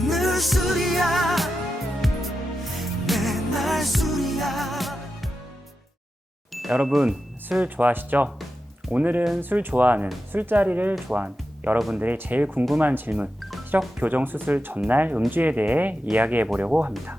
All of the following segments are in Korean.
맨날 술이야 맨날 술이야 여러분 술 좋아하시죠? 오늘은 술 좋아하는 술자리를 좋아하는 여러분들이 제일 궁금한 질문 시력 교정 수술 전날 음주에 대해 이야기해 보려고 합니다.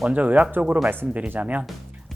먼저 의학적으로 말씀드리자면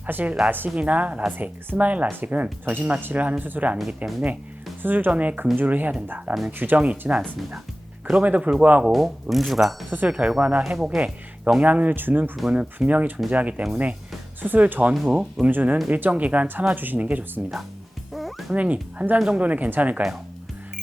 사실 라식이나 라섹, 스마일 라식은 전신 마취를 하는 수술이 아니기 때문에 수술 전에 금주를 해야 된다라는 규정이 있지는 않습니다. 그럼에도 불구하고 음주가 수술 결과나 회복에 영향을 주는 부분은 분명히 존재하기 때문에 수술 전후 음주는 일정 기간 참아주시는 게 좋습니다. 선생님, 한 잔 정도는 괜찮을까요?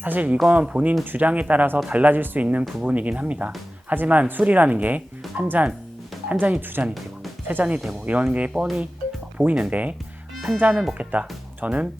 사실 이건 본인 주장에 따라서 달라질 수 있는 부분이긴 합니다. 하지만 술이라는 게 한 잔, 한 잔이 두 잔이 되고, 세 잔이 되고, 이런 게 뻔히 어, 보이는데, 한 잔을 먹겠다. 저는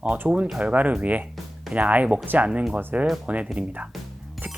어, 좋은 결과를 위해 그냥 아예 먹지 않는 것을 권해드립니다.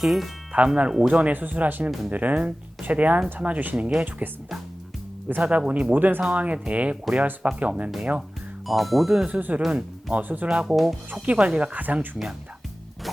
특히 다음날 오전에 수술하시는 분들은 최대한 참아주시는 게 좋겠습니다. 의사다 보니 모든 상황에 대해 고려할 수밖에 없는데요. 어, 모든 수술은 어, 수술하고 초기 관리가 가장 중요합니다.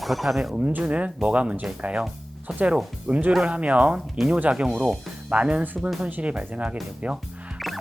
그렇다면 음주는 뭐가 문제일까요? 첫째로 음주를 하면 이뇨작용으로 많은 수분 손실이 발생하게 되고요.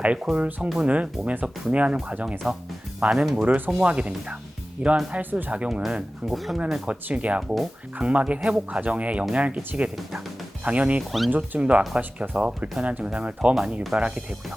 알코올 성분을 몸에서 분해하는 과정에서 많은 물을 소모하게 됩니다. 이러한 탈수 작용은 근고 표면을 거칠게 하고 각막의 회복 과정에 영향을 끼치게 됩니다. 당연히 건조증도 악화시켜서 불편한 증상을 더 많이 유발하게 되고요.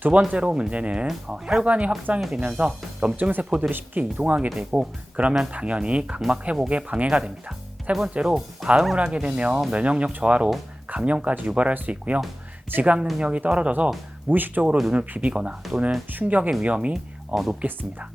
두 번째로 문제는 어, 혈관이 확장이 되면서 염증 세포들이 쉽게 이동하게 되고 그러면 당연히 각막 회복에 방해가 됩니다. 세 번째로 과음을 하게 되면 면역력 저하로 감염까지 유발할 수 있고요. 지각 능력이 떨어져서 무의식적으로 눈을 비비거나 또는 충격의 위험이 어, 높겠습니다.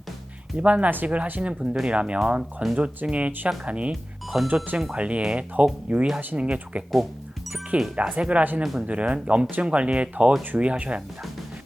일반 라식을 하시는 분들이라면 건조증에 취약하니 건조증 관리에 더욱 유의하시는 게 좋겠고 특히 라섹을 하시는 분들은 염증 관리에 더 주의하셔야 합니다.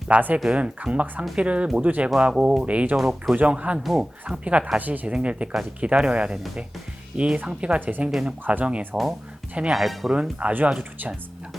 라섹은 각막 상피를 모두 제거하고 레이저로 교정한 후 상피가 다시 재생될 때까지 기다려야 되는데 이 상피가 재생되는 과정에서 체내 알코올은 아주 아주 좋지 않습니다.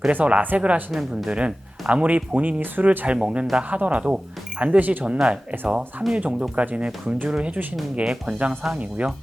그래서 라섹을 하시는 분들은 아무리 본인이 술을 잘 먹는다 하더라도 반드시 전날에서 3일 정도까지는 금주를 해주시는 게 권장 사항이고요.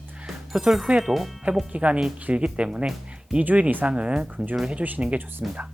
수술 후에도 회복 기간이 길기 때문에 2주일 이상은 금주를 해주시는 게 좋습니다.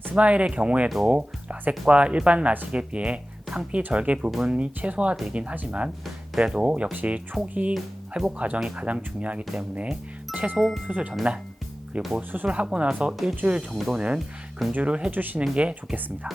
스마일의 경우에도 라섹과 일반 라식에 비해 상피 절개 부분이 최소화되긴 하지만 그래도 역시 초기 회복 과정이 가장 중요하기 때문에 최소 수술 전날 그리고 수술하고 나서 일주일 정도는 금주를 해주시는 게 좋겠습니다.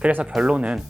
그래서 결론은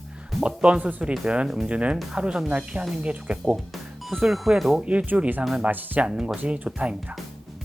어떤 수술이든 음주는 하루 전날 피하는 게 좋겠고 수술 후에도 일주일 이상은 마시지 않는 것이 좋다입니다.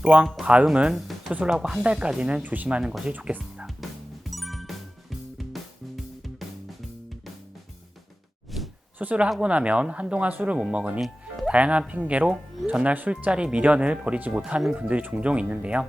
또한 과음은 수술하고 한 달까지는 조심하는 것이 좋겠습니다. 수술을 하고 나면 한동안 술을 못 먹으니 다양한 핑계로 전날 술자리 미련을 버리지 못하는 분들이 종종 있는데요.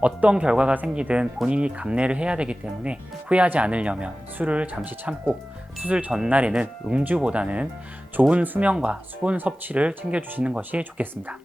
어떤 결과가 생기든 본인이 감내를 해야 되기 때문에 후회하지 않으려면 술을 잠시 참고 수술 전날에는 음주보다는 좋은 수면과 수분 섭취를 챙겨주시는 것이 좋겠습니다.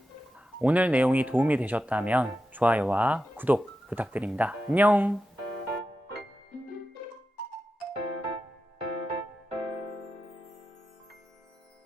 오늘 내용이 도움이 되셨다면 좋아요와 구독 부탁드립니다. 안녕!